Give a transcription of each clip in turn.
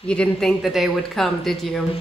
You didn't think the day would come, did you?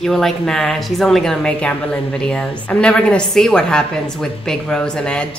You were like, nah, she's only gonna make Amberlynn videos. I'm never gonna see what happens with Big Rose and Ed.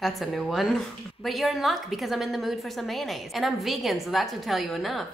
That's a new one. But you're in luck because I'm in the mood for some mayonnaise. And I'm vegan, so that should tell you enough.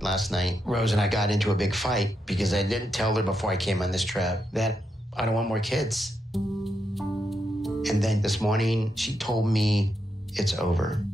Last night, Rose and I got into a big fight because I didn't tell her before I came on this trip that I don't want more kids. And then this morning, she told me it's over.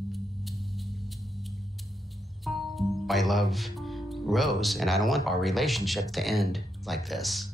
I love Rose, and I don't want our relationship to end like this.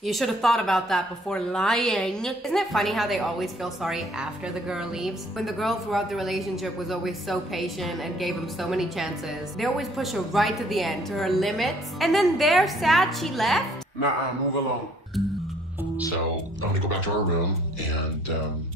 You should have thought about that before lying. Isn't it funny how they always feel sorry after the girl leaves? When the girl throughout the relationship was always so patient and gave him so many chances, they always push her right to the end, to her limits. And then they're sad she left? Nah, move along. So I'm gonna go back to our room and um,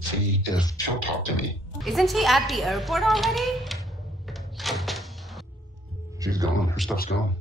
see if she'll talk to me. Isn't she at the airport already? She's gone. Her stuff's gone.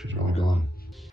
She's really gone.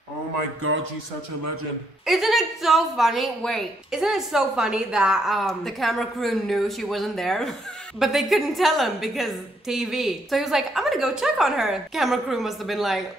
Oh my god, she's such a legend. Isn't it so funny? Wait, isn't it so funny that um, the camera crew knew she wasn't there? but they couldn't tell him because TV. So he was like, I'm gonna go check on her. Camera crew must have been like,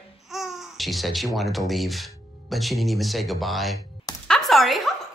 She said she wanted to leave, but she didn't even say goodbye. I'm sorry. How-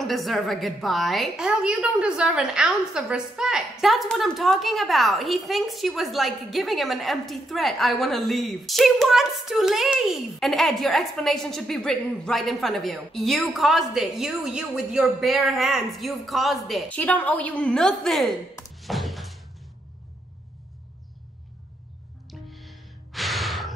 don't deserve a goodbye. Hell, you don't deserve an ounce of respect. That's what I'm talking about. He thinks she was like giving him an empty threat. I want to leave. She wants to leave. And Ed, your explanation should be written right in front of you. You caused it. You, you with your bare hands, you've caused it. She don't owe you nothing.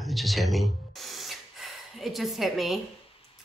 It just hit me. It just hit me.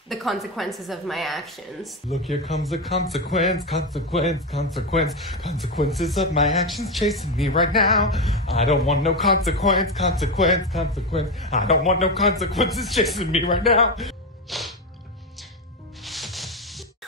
The consequences of my actions. Look, here comes a consequence, consequence, consequence, consequences of my actions chasing me right now. I don't want no consequence, consequence, consequence. I don't want no consequences chasing me right now.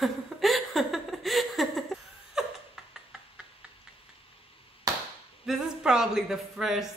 This is probably the first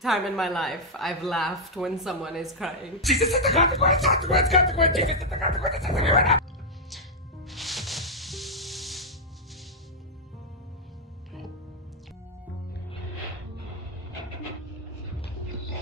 time in my life I've laughed when someone is crying. Jesus is the consequence, consequence, consequence. Jesus is the consequence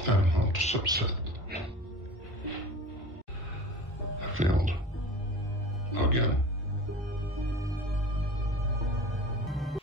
know, I'm just upset. I failed. Again.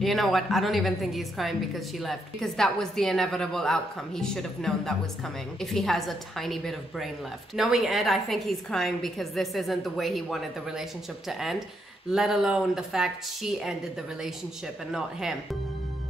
You know what? I don't even think he's crying because she left. Because that was the inevitable outcome. He should have known that was coming. If he has a tiny bit of brain left. Knowing Ed, I think he's crying because this isn't the way he wanted the relationship to end. Let alone the fact she ended the relationship and not him.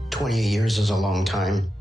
28 years is a long time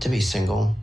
to be single.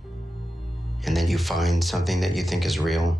And then you find something that you think is real.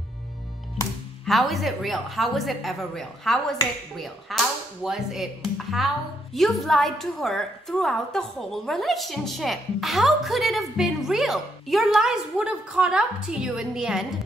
How is it real? How was it ever real? How was it real? How was it? How? You've lied to her throughout the whole relationship. How could it have been real? Your lies would have caught up to you in the end.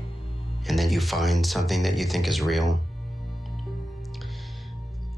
And then you find something that you think is real.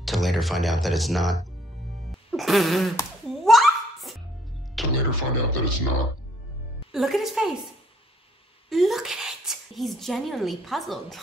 To later find out that it's not. What? To later find out that it's not. Look at his face. Look at it. He's genuinely puzzled.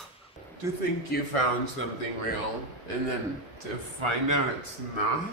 To think you found something real and then to find out it's not?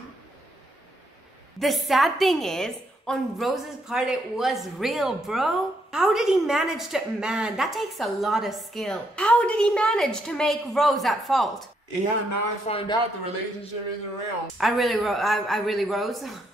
The sad thing is, on Rose's part, it was real, bro. How did he manage to, man, that takes a lot of skill. How did he manage to make Rose at fault? Yeah, now I find out the relationship isn't real. I really, ro- I, I really, Rose.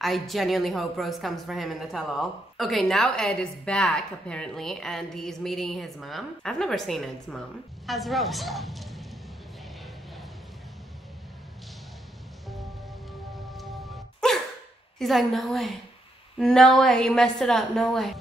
I genuinely hope Rose comes for him in the tell-all. Okay, now Ed is back apparently, and he's meeting his mom. I've never seen Ed's mom. How's Rose? He's like, no way, no way, you messed it up, no way.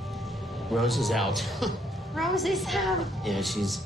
Rose is out. Rose is out. yeah, she's.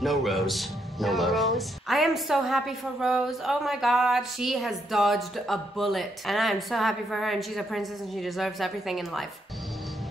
No Rose. No, No. Rose. I am so happy for Rose. Oh my god. She has dodged a bullet. And I am so happy for her and she's a princess and she deserves everything in life.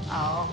Oh.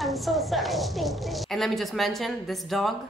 I'm so sorry. Thank you. And let me just mention this dog.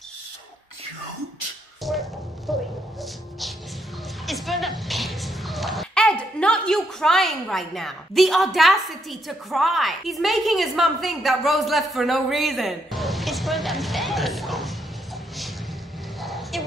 So cute. It's for the Ed, not you crying right now. The audacity to cry. He's making his mom think that Rose left for no reason. It's for the best.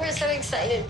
was so excited.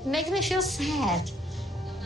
It makes me feel sad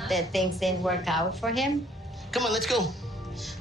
that things didn't work out for him. Come on, let's go.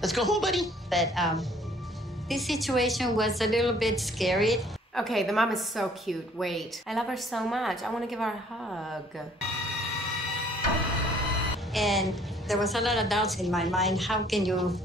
Let's go home, buddy. But um, this situation was a little bit scary. Okay, the mom is so cute. Wait. I love her so much. I want to give her a hug. And there was a lot of doubts in my mind. How can you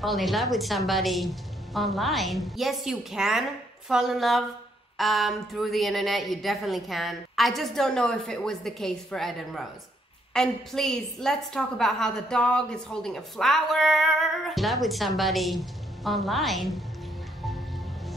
fall in love with somebody online? Yes, you can fall in love um, through the internet. You definitely can. I just don't know if it was the case for Ed and Rose. And please, let's talk about how the dog is holding a flower. Love with somebody online.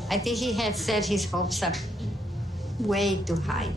I think he had set his hopes up way too high.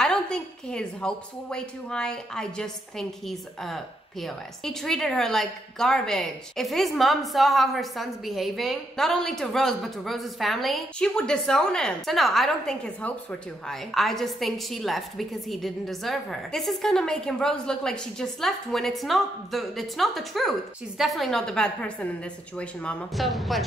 I don't think his hopes were way too high. I just think he's a POS. He treated her like garbage. If his mom saw how her son's behaving, not only to Rose, but to Rose's family, she would disown him. So no, I don't think his hopes were too high. I just think she left because he didn't deserve her. This is gonna make him Rose look like she just left when it's not the it's not the truth. She's definitely not the bad person in this situation, mama. So what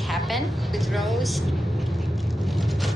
happened with Rose?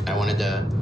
I wanted to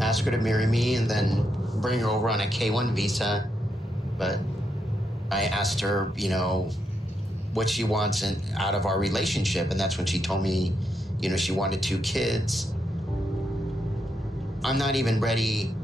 ask her to marry me and then bring her over on a K1 visa. But I asked her, you know, what she wants in, out of our relationship. And that's when she told me, you know, she wanted two kids. I'm not even ready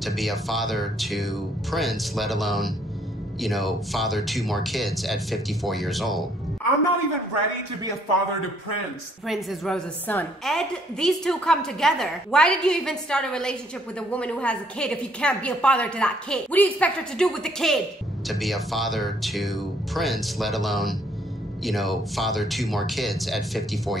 to be a father to Prince, let alone, you know, father two more kids at 54 years old. I'm not even ready to be a father to Prince. Prince is Rose's son. Ed, these two come together. Why did you even start a relationship with a woman who has a kid if you can't be a father to that kid? What do you expect her to do with the kid? To be a father to Prince, let alone, you know, father two more kids at 54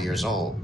years old.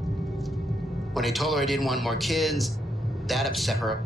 When I told her I didn't want more kids, that upset her.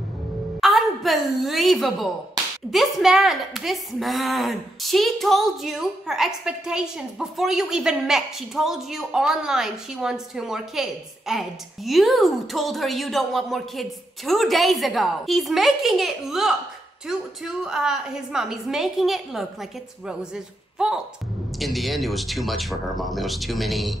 Unbelievable. This man, this man, she told you her expectations before you even met. She told you online she wants two more kids. Ed, you told her you don't want more kids two days ago. He's making it look to to uh, his mom. He's making it look like it's Rose's fault. In the end, it was too much for her, mom. It was too many.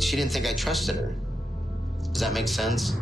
She didn't think I trusted her. Does that make sense?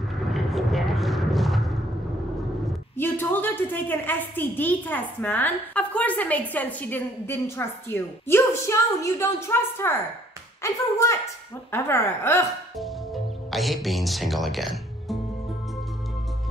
You told her to take an STD test, man. Of course it makes sense she didn't didn't trust you. You've shown you don't trust her. And for what? Whatever. Ugh. I hate being single again.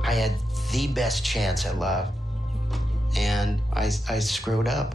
I had the best chance at love, and I, I screwed up.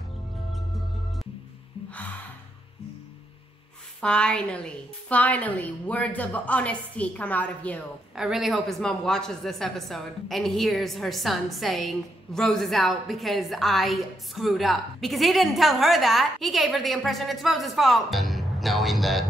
Finally, finally, words of honesty come out of you. I really hope his mom watches this episode and hears her son saying, Rose is out because I screwed up. Because he didn't tell her that. He gave her the impression it's Rose's fault. And knowing that,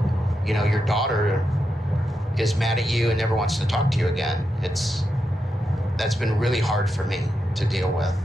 you know, your daughter is mad at you and never wants to talk to you again, it's that's been really hard for me to deal with.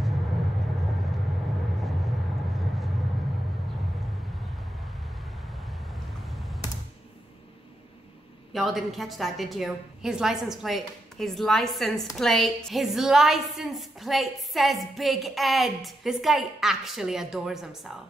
Y'all didn't catch that, did you? His license plate, his license plate, his license plate says Big Ed. This guy actually adores himself.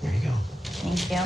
There you go. Thank you.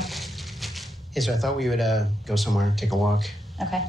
Hey, so I thought we would uh, go somewhere, take a walk. Okay.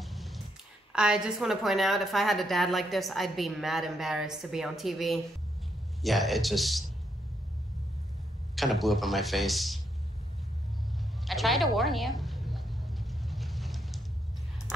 I just want to point out if I had a dad like this, I'd be mad embarrassed to be on TV. Yeah, it just kind of blew up in my face. I tried to warn you.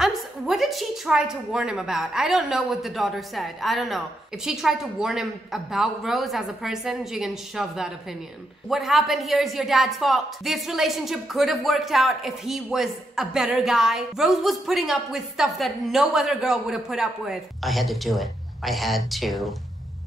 I'm. What did she try to warn him about? I don't know what the daughter said. I don't know. If she tried to warn him about Rose as a person, she can shove that opinion. What happened here is your dad's fault. This relationship could have worked out if he was a better guy. Rose was putting up with stuff that no other girl would have put up with. I had to do it. I had to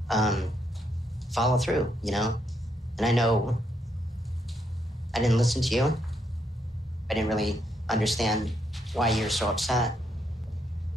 um, follow through, you know? And I know I didn't listen to you. I didn't really understand why you're so upset.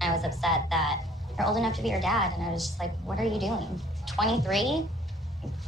I was upset that you're old enough to be your dad, and I was just like, "What are you doing? 23?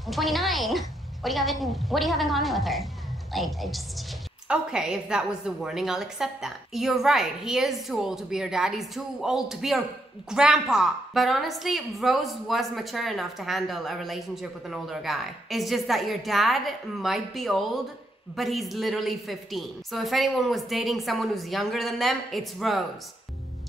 I'm 29. What do you have in What do you have in common with her? Like, I just." Okay, if that was the warning, I'll accept that. You're right, he is too old to be her dad. He's too old to be her grandpa. But honestly, Rose was mature enough to handle a relationship with an older guy. It's just that your dad might be old but he's literally 15. So if anyone was dating someone who's younger than them, it's Rose.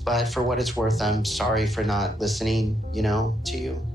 But for what it's worth, I'm sorry for not listening, you know, to you.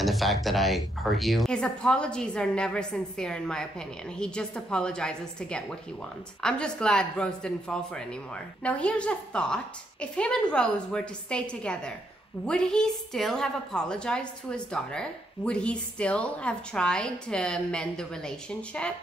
And the fact that I hurt you. His apologies are never sincere, in my opinion. He just apologizes to get what he wants. I'm just glad Rose didn't fall for it anymore. Now, here's a thought if him and Rose were to stay together, would he still have apologized to his daughter? Would he still have tried to mend the relationship?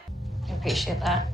I appreciate that.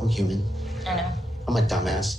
I'm human. I know. I'm a dumbass.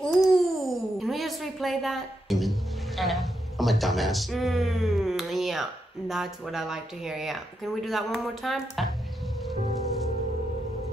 Ooh. Can we just replay that? Human. I know. I'm a dumbass. Mmm, yeah. That's what I like to hear, yeah. Can we do that one more time?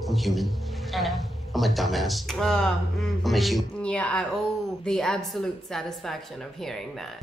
I'm human. I know. I'm a dumbass. Uh, mhm. I'm a human. Yeah, I oh the absolute satisfaction of hearing that.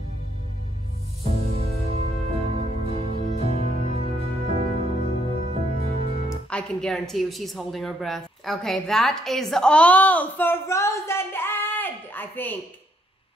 I can guarantee you she's holding her breath. Okay, that is all for Rose and Ed, I think.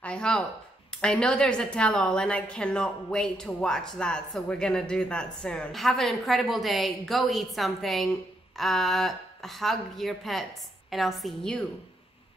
I hope. I know there's a tell-all and I cannot wait to watch that, so we're gonna do that soon. Have an incredible day, go eat something, uh, hug your pets, and I'll see you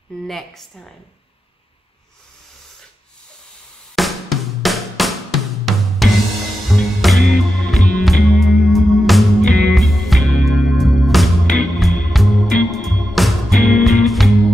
next time.